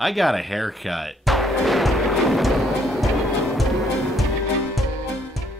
I got a haircut.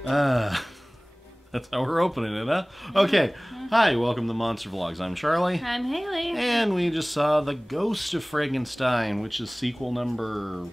Uh, that's how we're opening it, huh? Okay. Hi, welcome to Monster Vlogs. I'm Charlie. I'm Haley. And we just saw The Ghost of Frankenstein, which is sequel number...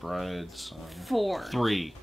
Bride's... Um, Four. three.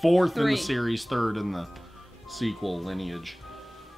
Fourth in the series, third in the sequel lineage.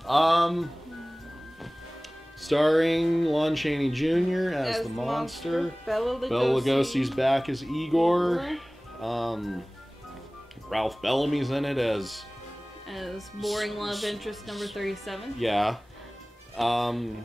Um... Starring Lon Chaney Jr. as, the monster. Bela Lugosi. Bela Lugosi's back as Igor. Um, Ralph Bellamy's in it as As boring love interest number 37. yeah. Um,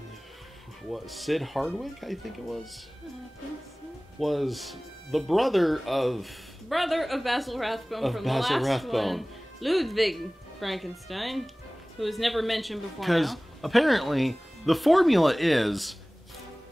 what Sid Hardwicke? I think it was I think so. was the brother of Brother of Basil Rathbone Of from Basil the last Rathbone. one. Ludwig Frankenstein, who was never mentioned before because apparently the formula is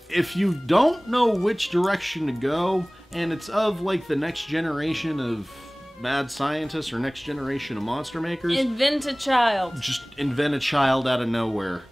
if you don't know which direction to go and it's of like the next generation of mad scientists or next generation of monster makers Invent a child. just invent a child out of nowhere.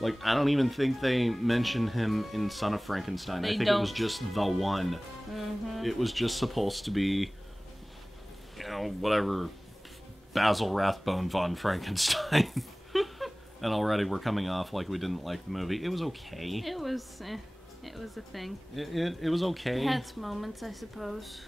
Like I don't even think they mentioned him in Son of Frankenstein. I They think it was just the one. Mm-hmm. It was just supposed to be, you know, whatever, Basil Rathbone von Frankenstein. and already we're coming off like we didn't like the movie. It was okay. It was, eh, it was a thing. It, it, it was It okay. had its moments, I suppose.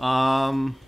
Um,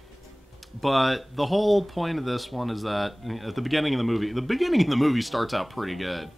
but the whole point of this one is that at the beginning of the movie, the beginning of the movie starts out pretty good.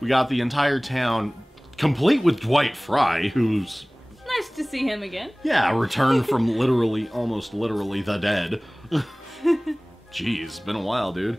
We got the entire town complete with Dwight Frye, who's Nice to see him again. yeah returned from literally, almost literally the dead. Jeez, been a while, dude.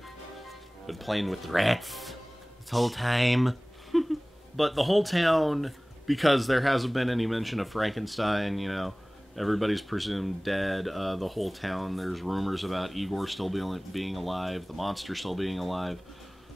Been playing with the rats this whole time. but the whole town, because there hasn't been any mention of Frankenstein, you know, everybody's presumed dead. Uh, the whole town, there's rumors about Igor still being, being alive, the monster still being alive.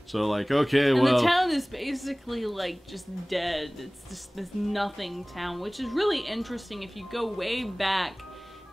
So, like, okay, And well. the town is basically like just dead. It's just this nothing town, which is really interesting if you go way back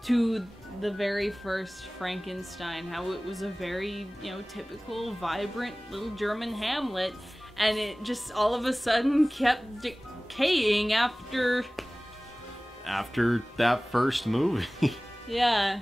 to the very first Frankenstein, how it was a very, you know, typical, vibrant little German hamlet, and it just all of a sudden kept decaying after. after that first movie. Yeah.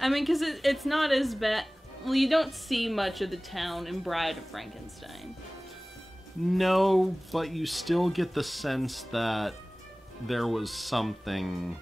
I mean, because it, it's not as bad. Well, you don't see much of the town in Bride of Frankenstein. No, but you still get the sense that there was something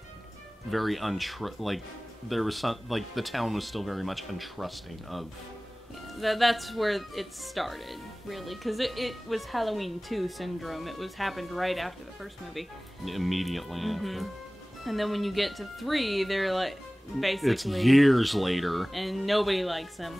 very untru like there was some like the town was still very much untrusting of Yeah, that, that's where it started, really, because it, it was Halloween 2 syndrome. It was happened right after the first movie. immediately Mm-hmm. after. And then when you get to 3, they're like, basically It's years later. And nobody likes them.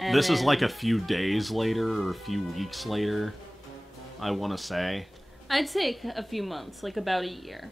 And this is like a few days later or a few weeks later. I want to say I'd say a few months, like about a year.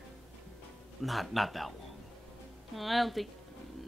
not not that long. Well, I don't think...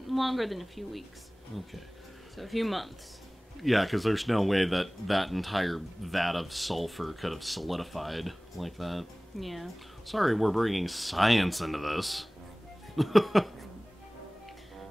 Longer than a few weeks. Okay. So a few months. Yeah, because there's no way that that entire vat of sulfur could have solidified like that. Yeah. Sorry, we're bringing science into this.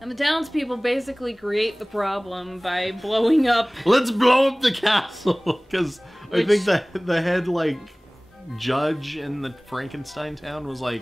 And the townspeople basically create the problem by blowing up Let's blow up the castle because I think the the head like judge in the Frankenstein town was like,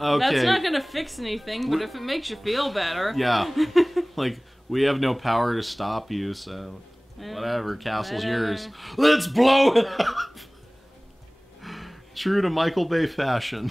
okay, That's not gonna fix anything, but if it makes you feel better. yeah, like we have no power to stop you, so whatever, castle's whatever. yours. Let's blow it up. True to Michael Bay fashion.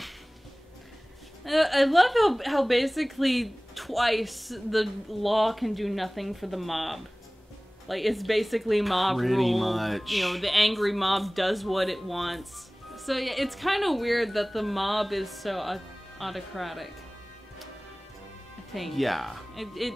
Uh, I love how how basically twice the law can do nothing for the mob. Like it's basically mob Pretty rule. much. You know, the angry mob does what it wants. So yeah, it's kind of weird that the mob is so autocratic. I think. Yeah, It, it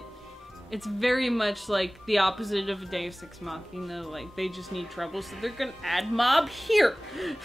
it's very much like the opposite of Deus Ex Machina. Like they just need trouble, so they're gonna add mob here.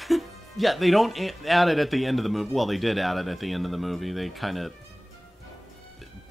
yeah. They don't add it at the end of the movie. Well, they did add it at the end of the movie. They kind of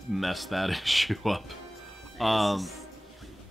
messed that issue up. Um,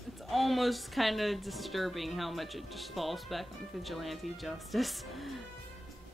it's, almost kind of disturbing how much it just falls back on vigilante justice.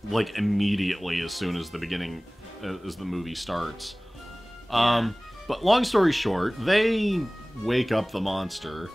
like immediately as soon as the beginning as the movie starts. Um but long story short they wake up the monster.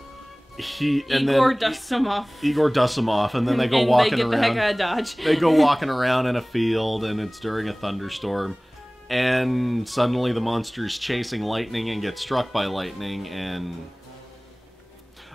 He and Igor then dusts him off. igor dusts him off and then they go and walking they get the around. heck out of Dodge. they go walking around in a field and it's during a thunderstorm. And suddenly the monster's chasing lightning and gets struck by lightning and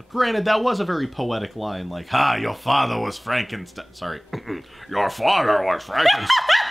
granted that was a very poetic line like ha your father was frankenstein sorry. Your father was frankenstein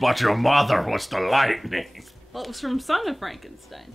but your mother was the lightning Well, it was from Son of Frankenstein.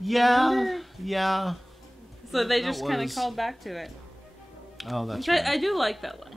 yeah yeah So they just kind of was- called back to it. oh that's Which I, I do like that line.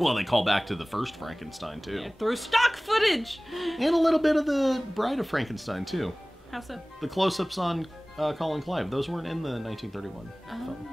well they call back to the first frankenstein too Yeah, through stock footage. and a little bit of the bride of frankenstein too How so? the close-ups on uh, Colin Clive. Those weren't in the 1931 film.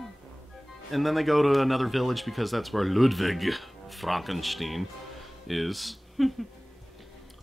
And then they go to another village because that's where Ludwig Frankenstein is.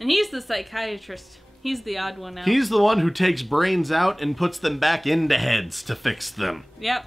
And he's the psychiatrist. He's the odd one out. He's the one who takes brains out and puts them back into heads to fix them. Yep.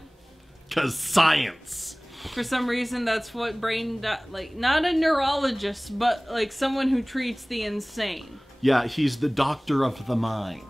Cause science. For some reason, that's what brain like not a neurologist, but like someone who treats the insane, Yeah, he's the doctor of the mind.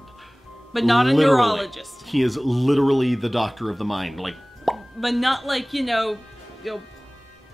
but not a neurologist. He is literally the doctor of the mind. Like, But not like you know, you know,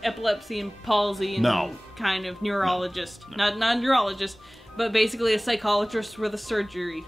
epilepsy and palsy and No. Kind of neurologist. Not not a neurologist, but basically a psychologist with a surgery.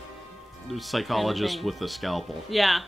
psychologist thing. with a scalpel. Yeah,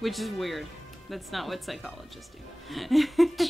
which is weird. That's not what psychologists do.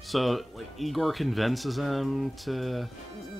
So, like, Igor convinces him to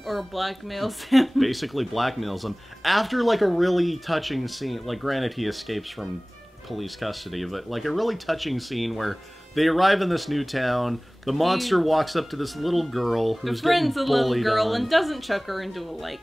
or blackmails him. basically blackmails him after like a really touching scene like granted he escapes from police custody but like a really touching scene where they arrive in this new town the monster walks up to this little girl The who's friend's a getting little bullied girl on. and doesn't chuck her into a lake.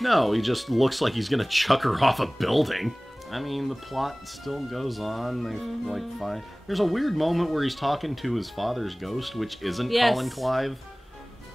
no he just looks like he's gonna chuck her off a building i mean the plot still goes on they Mm-hmm. like find there's a weird moment where he's talking to his father's ghost which isn't Yes. colin clive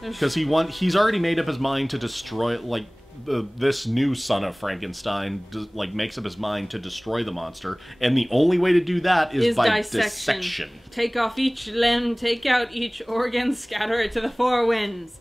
because he want he's already made up his mind to destroy it. like the this new son of Frankenstein like makes up his mind to destroy the monster, and the only way to do that is, is by dissection. dissection. Take off each limb, take out each organ, scatter it to the four winds.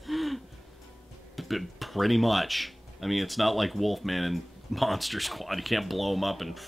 B- pretty much. I mean, it's not like Wolfman and Monster Squad. You can't blow him up and.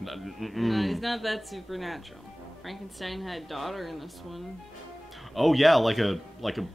No, mm. he's not that supernatural. Frankenstein had a daughter in this one. Oh yeah, like a like a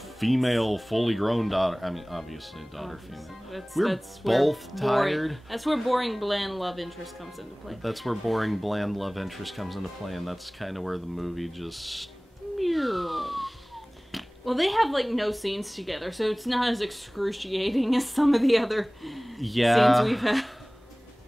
female, fully grown daughter. I mean, obviously, daughter female. That's, We're that's both boring- tired. That's where boring, bland love interest comes into play. That's where boring, bland love interest comes into play, and that's kind of where the movie just Well, they have like no scenes together, so it's not as excruciating as some of the other yeah. scenes we've had.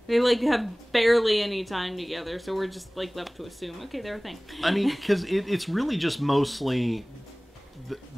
They like have barely any time together, so we're just like left to assume, okay, they're a thing. I mean, because it, it's really just mostly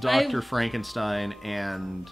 Doctor Frankenstein and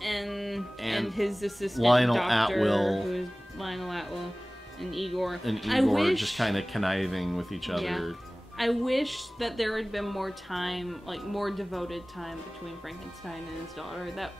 and and, his assistant Lionel doctor, Atwill. who is Lionel Atwill, and Igor. and I Igor wish, just kind of conniving with each other. Yeah. I wish that there had been more time, like more devoted time between Frankenstein and his daughter. That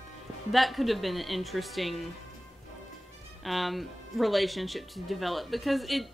that could have been an interesting um, relationship to develop because it.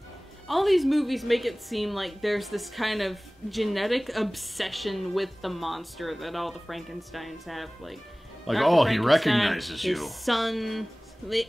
All these movies make it seem like there's this kind of genetic obsession with the monster that all the Frankenstein's have, like. Like, Dr. oh, he recognizes his you. Son,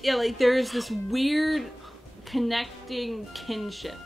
yeah, like there's this weird connecting kinship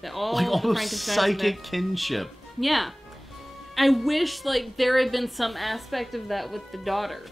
that all Like the almost psychic have. kinship. Yeah, I wish like there had been some aspect of that with the daughter,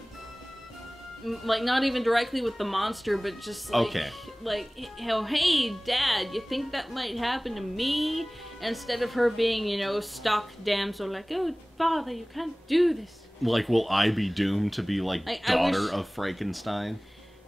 like not even directly with the monster, but just like, Okay. like you know, hey, Dad, you think that might happen to me? Instead of her being, you know, stock damsel, like, oh, father, you can't do this. Like, will I be doomed to be like I- I daughter wish- of Frankenstein?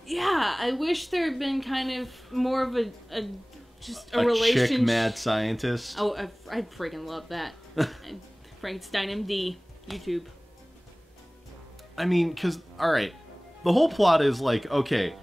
Yeah, I wish there had been kind of more of a, a just a, A relationship. chick mad scientist. Oh, I, I freaking love that. Frankenstein MD, YouTube. I mean, because, alright, the whole plot is like, okay,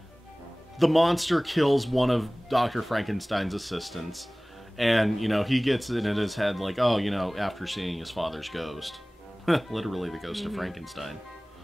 the monster kills one of Dr. Frankenstein's assistants, and, you know, he gets it in his head, like, oh, you know, after seeing his father's ghost. Literally the ghost Mm-hmm. of Frankenstein.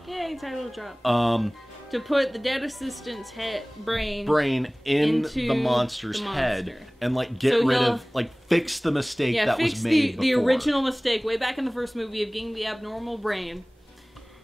Yay, title drop. Um, to put the dead assistant's head brain. brain in Into the monster's the head and, like, get So rid of, like, fix the mistake yeah, that was the made the before. original mistake way back in the first movie of getting the abnormal brain,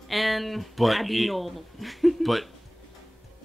and But Abby he- normal. But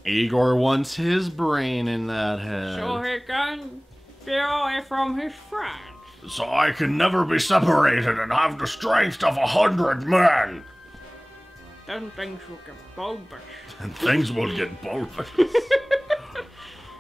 Igor wants his brain in that head. so he can get away from his friends. So I can never be separated and have the strength of a hundred men. then things will get bulbous. And things will get bulbous.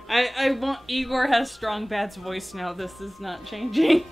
I, I want Igor has Strong Bad's voice now. This is not changing.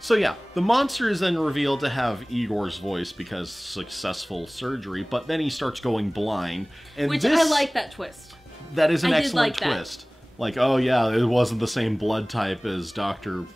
So yeah, the monster is then revealed to have Igor's voice because successful surgery, but then he starts going blind. And Which this, I like that twist. That is an I excellent like that. twist. Like, oh yeah, it wasn't the same blood type as Doctor.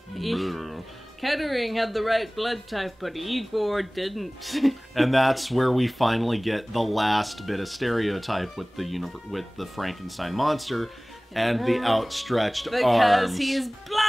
Kettering had the right blood type, but Igor didn't. and that's where we finally get the last bit of stereotype with the univer- with the Frankenstein monster and the outstretched because arms. he's blind.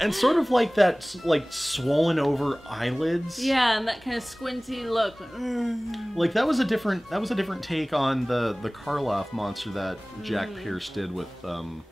And sort of like that, like swollen over eyelids. Yeah, and that kind of squinty look. Mm. Like that was a different that was a different take on the the Karloff monster that Jack Mm. Pierce did with um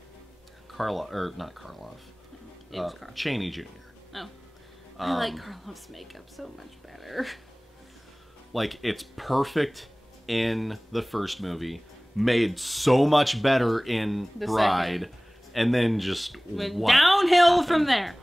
Karloff or not Karloff. Uh, Karl. Chaney Jr. Oh. I like Um, Karloff's makeup so much better. Like it's perfect in the first movie, made so much better in The Bride, second. And then just Went downhill happened? from there.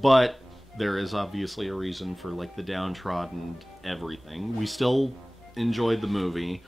But there is obviously a reason for like the downtrodden everything. We still enjoyed the movie.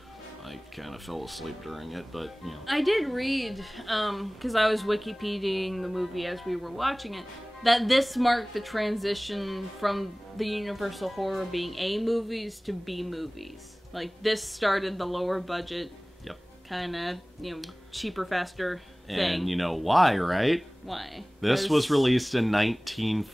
I kind of fell asleep during it, but you know. I did read, um, because I was Wikipediaing the movie as we were watching it, that this marked the transition from the Universal horror being A movies to B movies. Like this started the lower budget, Yep. kind of you know cheaper, faster And thing. you know why, right? Why? This 'Cause was released in 1942.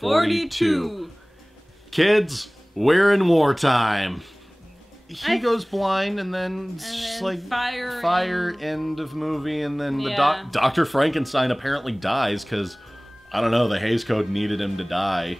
42. Kids, we're in wartime. He I- goes blind, and then it's And then like fire fire, and- end of movie, and then the Yeah. doc- Doctor Frankenstein apparently dies because I don't know. The Hays Code needed him to die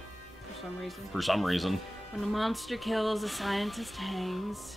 For some reason. for some reason. When a monster kills, a scientist hangs.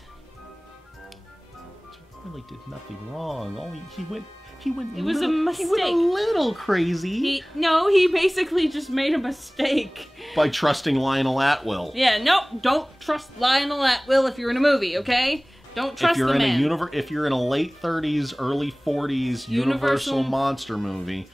Really did nothing wrong. Only he went. He went. It was a little, He went a little crazy He no, he basically just made a mistake. by trusting Lionel Atwill. Yeah, nope. Don't trust Lionel Atwill if you're in a movie, okay? Don't trust if you're the in man. a univer- if you're in a late 30s, early 40s Universal, Universal- monster movie,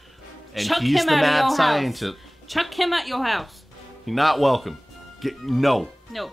and Chuck he's him the out of mad your house. scientist, Chuck him at your house. you're not welcome. Get no. No,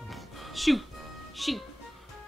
shoot, shoot.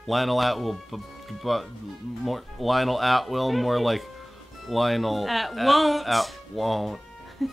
Lionel Atwill, b- b- b- more Lionel Atwill, more like Lionel At At- won't. At won't.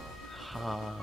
Ah.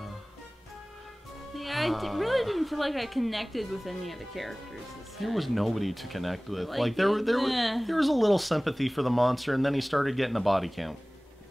Yeah, I really didn't feel like I connected with any of the characters. This there was nobody to connect with. Like, Like, there, were, there, eh. were, there was a little sympathy for the monster, and then he started getting a body count,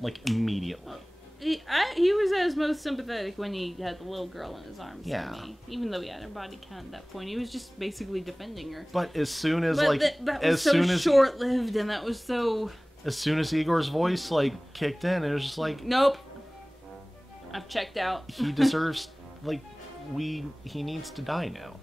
like immediately. He, I, he was at his most sympathetic when he had the little girl in his arms. Yeah. Me. Even though he had her body count at that point, he was just basically defending her. But as soon as But like that, that was as so soon as short lived, and that was so. As soon as Igor's voice like kicked in, it was just like Nope. I've checked out. he deserves like we he needs to die now.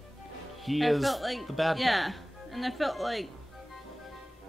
He I is felt like the bad guy. yeah, and I felt like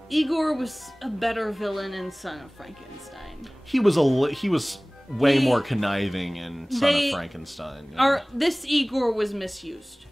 Igor was a better villain in Son of Frankenstein. He was a he was way He- more conniving in Son they of Frankenstein. you know. Or this Igor was misused.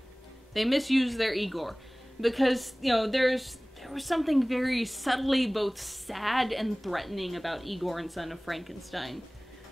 They misused their Igor because you know there's there was something very subtly both sad and threatening about Igor and Son of Frankenstein.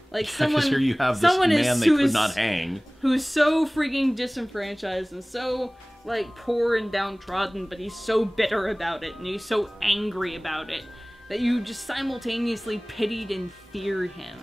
Like someone, here you have this someone is- they could is- not hang. who's so freaking disenfranchised and so like poor and downtrodden, but he's so bitter about it and he's so angry about it that you just simultaneously pitied and feared him.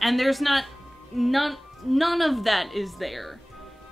And there's not none none of that is there.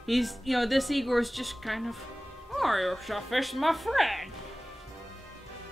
He's you know, this Igor is just kind of Oh you're selfish, my friend.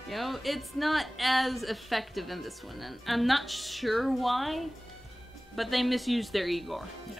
You know, it's not as effective in this one, and I'm not sure why, but they misused their Igor. Yeah.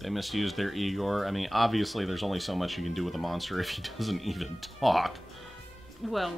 They misused their Igor. I mean, obviously, there's only so much you can do with a monster if he doesn't even talk. Well,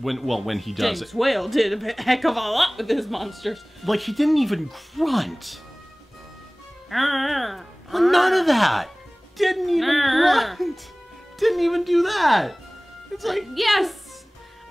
When well, when he does James it, Whale did a heck of a lot with his monsters. like he didn't even grunt. Arr, Well, none of that. Didn't even Arr. grunt. Didn't even do that. It's like Yes,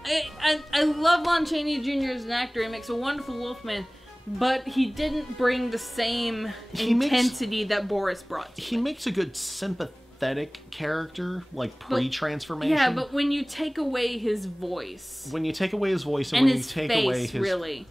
I, I I love Lon Chaney Jr. as an actor. He makes a wonderful Wolfman, but he didn't bring the same He makes- intensity that Boris brought. To he it. makes a good sympathetic character, like pre-transformation. yeah, but when you take away his voice when you take away his voice and, and when you take face, away his really.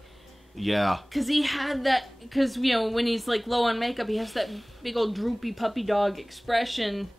yeah, Because he had that, because, you know, when he's like low on makeup, he has that big old droopy puppy dog expression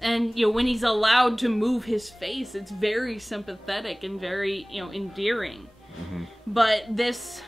and you know when he's allowed to move his face, it's very sympathetic and very you know endearing. Mm-hmm. But this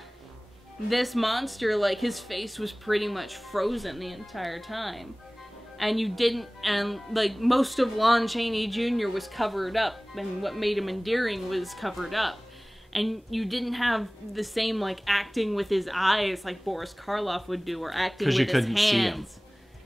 this monster, like his face was pretty much frozen the entire time. And you didn't, and like most of Lon Chaney Jr. was covered up, and what made him endearing was covered up. And you didn't have the same like acting with his eyes like Boris Karloff would do, or acting with you his couldn't see him.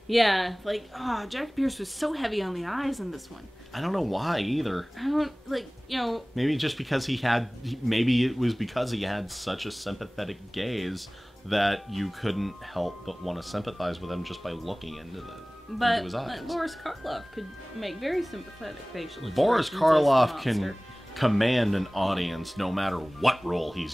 Yeah, like oh, Jack Pierce was so heavy on the eyes in this one. I don't know why either. I don't like you know Maybe just because he had, maybe it was because he had such a sympathetic gaze that you couldn't help but want to sympathize with him just by looking into the But into his eyes. like, Boris Karloff could make very sympathetic facial Boris Karloff can command an audience no matter what role he's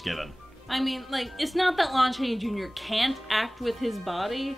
given. I mean, like, it's not that Lon Chaney Jr. can't act with his body,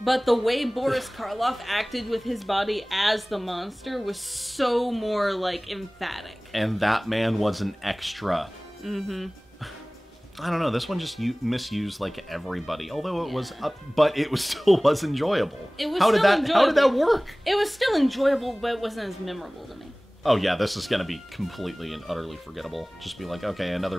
but the way Boris Karloff acted with his body as the monster was so more, like, emphatic. And that man was an extra. Mm-hmm. I don't know. This one just u- misused like everybody. Although it was up, but it was still was enjoyable. It was how did that? How did that enjoyable. work? It was still enjoyable, but it wasn't as memorable to me. Oh yeah, this is gonna be completely and utterly forgettable. Just be like, okay, another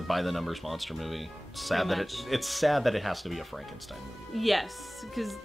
by the numbers monster movie. Sad that it, it's sad that it has to be a Frankenstein movie. Yes, because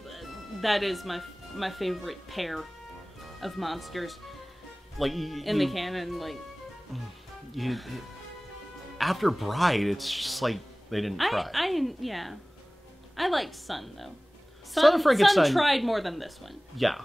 that is my my favorite pair of monsters Like you, in the you- canon. Like, mm, you- it- after Bride, it's just like they didn't I, try. I, yeah, I liked Sun though. Son of Frankenstein- Sun tried more than this one, yeah,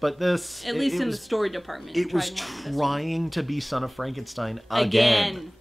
but this at it- least it in was, the story department. It was tried more than this one. trying to be Son of Frankenstein again. again.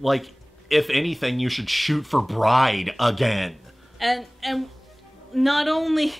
Like, if anything, you should shoot for Bride again. and and not only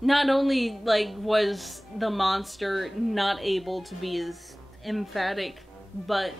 not only like was the monster not able to be as emphatic but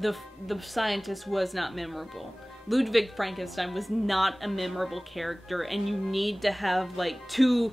the the scientist was not memorable. Ludwig frankenstein was not a memorable character and you need to have like two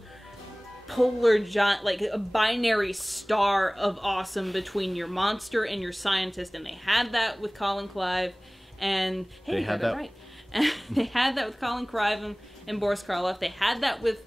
polar giant like a binary star of awesome between your monster and your scientist and they had that with colin clive and hey They had that- right. They had that with colin clive and, and boris karloff they had that with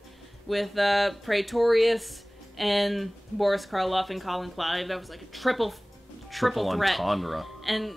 with uh Pretorius and boris karloff and colin clive that was like a triple triple, Triple threat entendre. and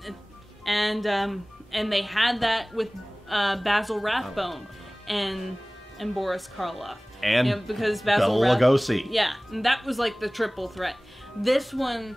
and um and they had that with uh, Basil Rathbone and and Boris Karloff And You know, because Basil Bela Rath- Lugosi. yeah and that was like the triple threat this one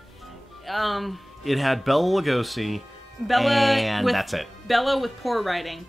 um It had Bela Lugosi, Bela and with that's it. Bela with poor writing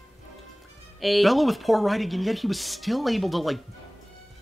a Bela with poor writing, and yet he was still able to like,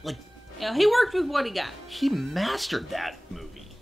like know, he worked with what he got he mastered that movie.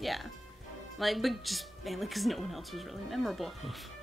Yeah. Like, but just mainly because no one else was really memorable.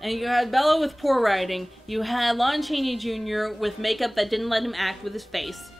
And you had Bela with poor writing. You had Lon Chaney Jr. with makeup that didn't let him act with his face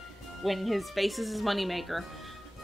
when his face is his moneymaker.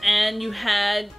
And you had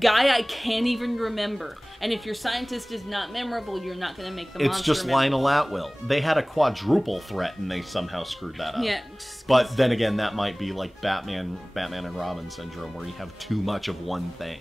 guy I can't even remember. And if your scientist is not memorable, you're not going to make the It's monster just memorable. Lionel Atwill. They had a quadruple threat, and they somehow screwed that up. Yeah. But then again, that might be like Batman, Batman and Robin syndrome, where you have too much of one thing.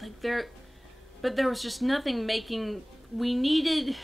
like there but there was just nothing making we needed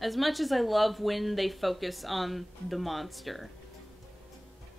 as much as i love when they focus on the monster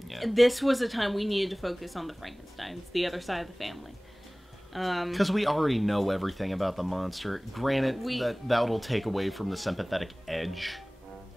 Yeah. this was a time we needed to focus on the frankensteins the other side of the family um Because we already know everything about the monster. Granted, We- that that'll take away from the sympathetic edge.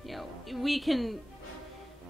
you know we can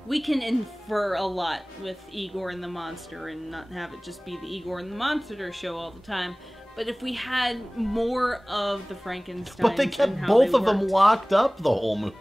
we can infer a lot with igor and the monster and not have it just be the igor and the monster show all the time but if we had more of the frankenstein But they kept both of them locked up the whole movie.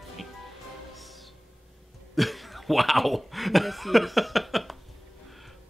wow.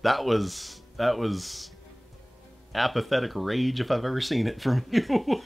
That was that was apathetic rage if I've ever seen it from you.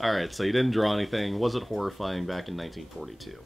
All right, so you didn't draw anything. Was it horrifying back in 1942?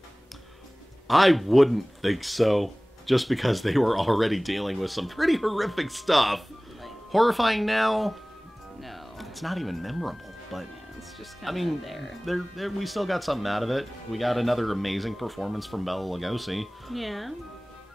I wouldn't think so, just because they were already dealing with some pretty horrific stuff. Like, Horrifying now, no it's not even memorable, but Yeah, it's just kind I mean, of there. there, there, we still got something out of it. We got another amazing performance from Bela Lugosi. Yeah.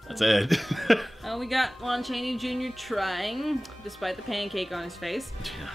That's it. Uh, we got Lon Chaney Jr. trying, despite the pancake on his face. Yeah,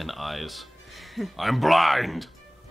and eyes. I'm blind.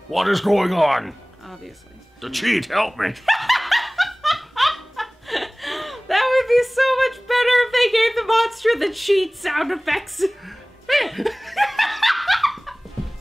What is going on? Obviously. The cheat, help me. That would be so much better if they gave the monster the cheat sound effects.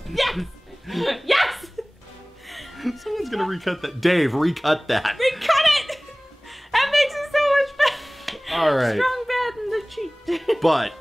yes! Yes! Someone's gonna recut that. Dave, recut that. Recut it! All right. Strong bad and the cheat. But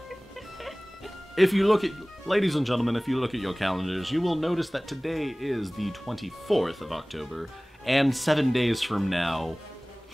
if you look at, ladies and gentlemen, if you look at your calendars, you will notice that today is the 24th of October, and seven days from now.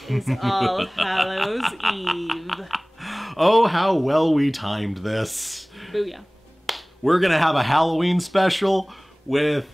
It's All Hallows Eve. Oh, how well we timed this. Booyah. We're gonna have a Halloween special with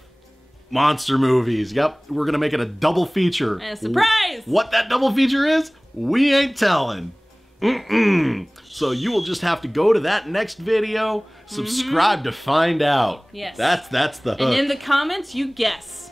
monster movies. Yep, we're gonna make it a double feature. And a surprise! What that double feature is, we ain't telling. Mm-mm. So you will just have to go to that next video, subscribe to find out. Mm-hmm. Yes. That's that's the And in the comments, you guess.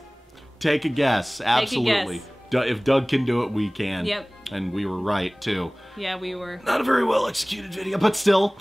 Take a guess. Absolutely. guess. Du- if Doug can do it, we can. Yep. And we were right too. Yeah, we were. Not a very well executed video, but still.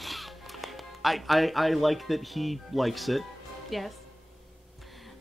I, I, I like that he likes it. Yes.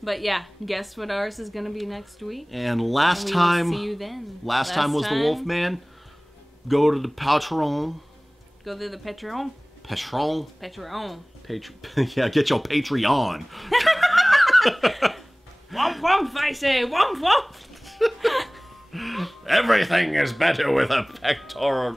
But yeah, guess what ours is gonna be next week? And last And we time see you then. last, time was the Wolfman. Go to the Patreon. Go to the Patreon. Patreon. Patreon. Patre- yeah, get your Patreon. Womp womp, I say. Womp womp. Everything is better with a pectoral.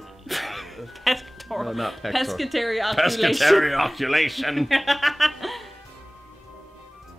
Pescator. No, not pector- Pescatary Pescatary oculation.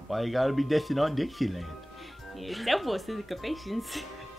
Why you gotta be dissing on Dixieland? Yeah, several syncopations.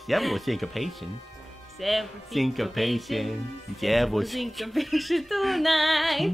Several syncopation. Several Syncopation. Several syncopation tonight.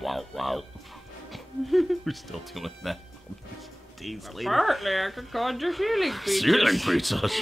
Wow, wow. We're still doing that. all these Days later. Apparently, I could conjure healing creatures. Ceiling pizzas.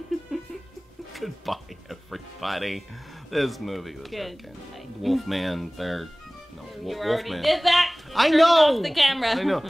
Goodbye, everybody. This movie was Good okay. night. Wolfman, there. No, You Wo- already Wolfman. did that. I know. Off the camera. I know.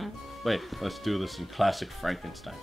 Wait, let's do this in classic Frankenstein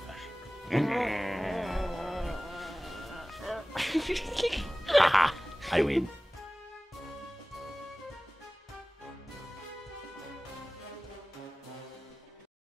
fashion. I win.